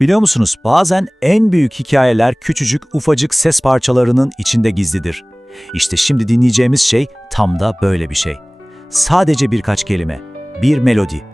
Biliyor musunuz bazen en büyük hikayeler küçücük ufacık ses parçalarının içinde gizlidir. İşte şimdi dinleyeceğimiz şey tam da böyle bir şey. Sadece birkaç kelime, bir melodi.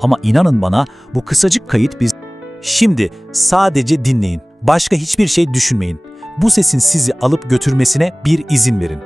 Ama inanın bana bu kısacık kayıt biz... Şimdi sadece dinleyin. Başka hiçbir şey düşünmeyin. Bu sesin sizi alıp götürmesine bir izin verin.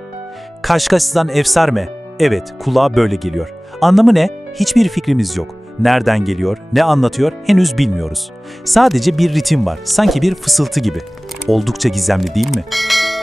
Kaşkaş'tan efsarme. Evet, kulağa böyle geliyor. Anlamı ne? Hiçbir fikrimiz yok. Nereden geliyor, ne anlatıyor henüz bilmiyoruz. Sadece bir ritim var, sanki bir fısıltı gibi. Oldukça gizemli değil mi?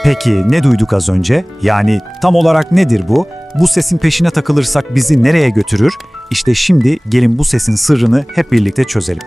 Peki ne duyduk az önce? Yani tam olarak nedir bu? Bu sesin peşine takılırsak bizi nereye götürür? İşte şimdi gelin bu sesin sırrını hep birlikte çözelim.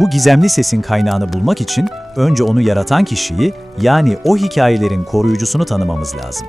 Bu gizemli sesin kaynağını bulmak için önce onu yaratan kişiyi, yani o hikayelerin koruyucusunu tanımamız lazım.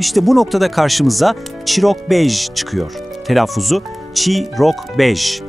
İşte bu noktada karşımıza Chirok Bej çıkıyor. Telaffuzu Chirok Bej.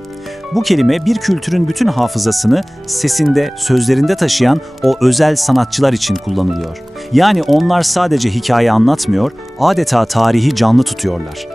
Bu kelime bir kültürün bütün hafızasını sesinde, sözlerinde taşıyan o özel sanatçılar için kullanılıyor. Yani onlar sadece hikaye anlatmıyor, adeta tarihi canlı tutuyorlar.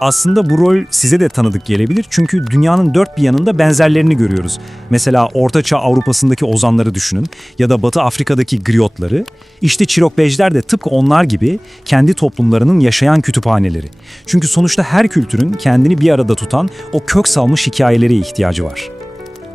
Aslında bu rol size de tanıdık gelebilir çünkü dünyanın dört bir yanında benzerlerini görüyoruz. Mesela Ortaçağ Avrupa'sındaki ozanları düşünün ya da Batı Afrika'daki griyotları. İşte Çirokbejler de tıpkı onlar gibi kendi toplumlarının yaşayan kütüphaneleri. Çünkü sonuçta her kültürün kendini bir arada tutan o kök salmış hikayelere ihtiyacı var.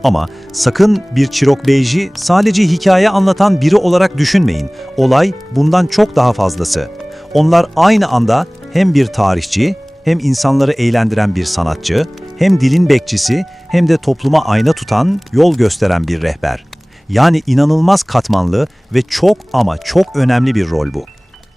Ama sakın bir Çirokbeyji sadece hikaye anlatan biri olarak düşünmeyin. Olay bundan çok daha fazlası. Onlar aynı anda hem bir tarihçi, hem insanları eğlendiren bir sanatçı, hem dilin bekçisi, hem de topluma ayna tutan, yol gösteren bir rehber. Yani inanılmaz katmanlı ve çok ama çok önemli bir rol bu.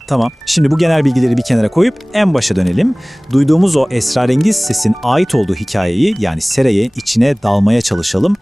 Tamam. Şimdi bu genel bilgileri bir kenara koyup en başa dönelim. Duyduğumuz o esrarengiz sesin ait olduğu hikayeyi yani Seray'ın içine dalmaya çalışalım.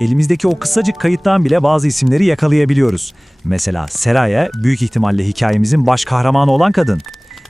Elimizdeki o kısacık kayıttan bile bazı isimleri yakalayabiliyoruz. Mesela Seraya büyük ihtimalle hikayemizin baş kahramanı olan kadın.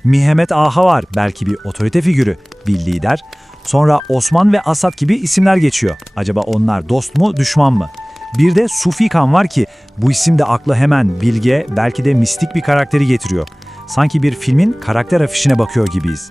Mihemet Aha var belki bir otorite figürü, bir lider. Sonra Osman ve Asad gibi isimler geçiyor. Acaba onlar dost mu düşman mı? Bir de Sufi Kan var ki bu isim de akla hemen bilge belki de mistik bir karakteri getiriyor. Sanki bir filmin karakter afişine bakıyor gibiyiz.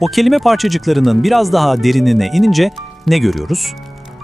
O kelime parçacıklarının biraz daha derinine inince ne görüyoruz?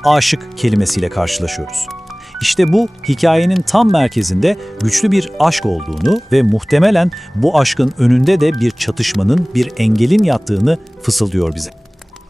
Aşık kelimesiyle karşılaşıyoruz. İşte bu hikayenin tam merkezinde güçlü bir aşk olduğunu ve muhtemelen bu aşkın önünde de bir çatışmanın, bir engelin yattığını fısıldıyor bize.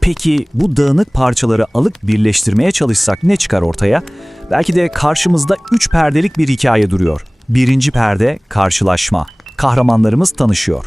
Peki bu dağınık parçaları alıp birleştirmeye çalışsak ne çıkar ortaya? Belki de karşımızda üç perdelik bir hikaye duruyor. Birinci perde karşılaşma. Kahramanlarımız tanışıyor.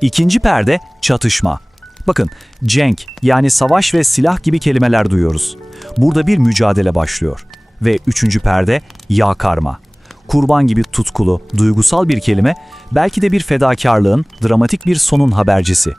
İkinci perde çatışma. Bakın cenk yani savaş ve silah gibi kelimeler duyuyoruz. Burada bir mücadele başlıyor. Ve üçüncü perde yakarma. Kurban gibi tutkulu, duygusal bir kelime belki de bir fedakarlığın, dramatik bir sonun habercisi.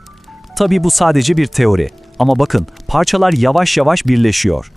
Tabii bu sadece bir teori ama bakın parçalar yavaş yavaş birleşiyor.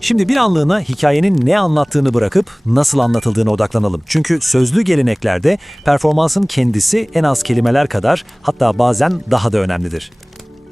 Şimdi bir anlığına hikayenin ne anlattığını bırakıp nasıl anlatıldığına odaklanalım. Çünkü sözlü geleneklerde performansın kendisi en az kelimeler kadar hatta bazen daha da önemlidir.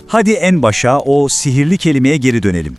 Hadi en başa o sihirli kelimeye geri dönelim.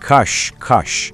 Kaş, kaş.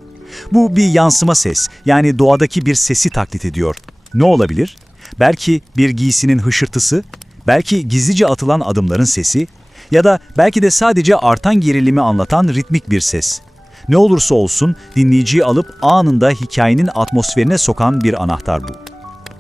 Bu bir yansıma ses, yani doğadaki bir sesi taklit ediyor. Ne olabilir? Belki bir giysinin hışırtısı, belki gizlice atılan adımların sesi ya da belki de sadece artan gerilimi anlatan ritmik bir ses. Ne olursa olsun dinleyiciyi alıp anında hikayenin atmosferine sokan bir anahtar bu.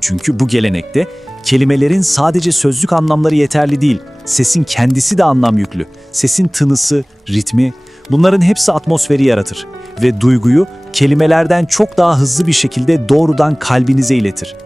Çünkü bu gelenekte kelimelerin sadece sözlük anlamları yeterli değil, sesin kendisi de anlam yüklü. Sesin tınısı, ritmi, bunların hepsi atmosferi yaratır ve duyguyu kelimelerden çok daha hızlı bir şekilde doğrudan kalbinize iletir.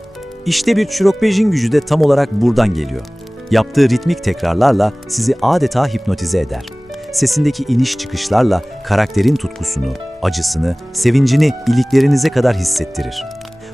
İşte bir çürokbejin gücü de tam olarak buradan geliyor. Yaptığı ritmik tekrarlarla sizi adeta hipnotize eder. Sesindeki iniş çıkışlarla karakterin tutkusunu, acısını, sevincini iliklerinize kadar hissettirir.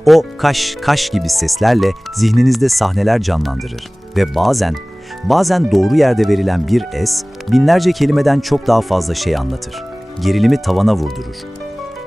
O kaş kaş gibi seslerle zihninizde sahneler canlandırır ve bazen bazen doğru yerde verilen bir es binlerce kelimeden çok daha fazla şey anlatır. Gerilimi tavana vurdurur.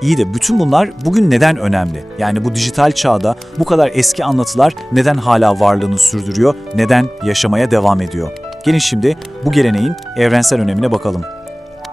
İyi de bütün bunlar bugün neden önemli? Yani bu dijital çağda bu kadar eski anlatılar neden hala varlığını sürdürüyor, neden yaşamaya devam ediyor? Gelin şimdi bu geleneğin evrensel önemine bakalım.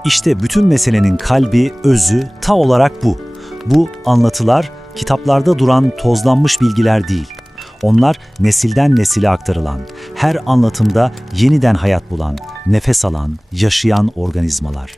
İşte bütün meselenin kalbi, özü ta olarak bu. Bu anlatılar kitaplarda duran tozlanmış bilgiler değil. Onlar nesilden nesile aktarılan, her anlatımda yeniden hayat bulan, nefes alan, yaşayan organizmalar.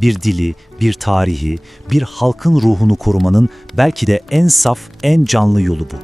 Bir dili, bir tarihi, bir halkın ruhunu korumanın belki de en saf, en canlı yolu bu.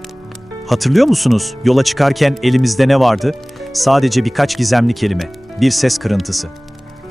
Hatırlıyor musunuz? Yola çıkarken elimizde ne vardı? Sadece birkaç gizemli kelime, bir ses kırıntısı.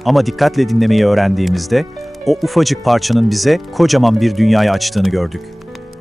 Ama dikkatle dinlemeyi öğrendiğimizde o ufacık parçanın bize kocaman bir dünyayı açtığını gördük.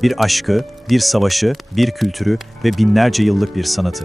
Bir aşkı, bir savaşı, bir kültürü ve binlerce yıllık bir sanatı.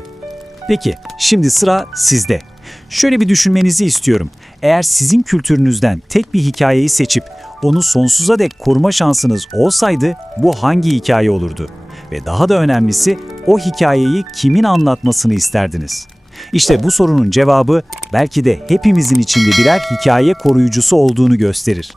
Peki, şimdi sıra sizde. Şöyle bir düşünmenizi istiyorum. Eğer sizin kültürünüzden tek bir hikayeyi seçip onu sonsuza dek koruma şansınız olsaydı bu hangi hikaye olurdu? Ve daha da önemlisi o hikayeyi kimin anlatmasını isterdiniz? İşte bu sorunun cevabı belki de hepimizin içinde birer hikaye koruyucusu olduğunu gösterir.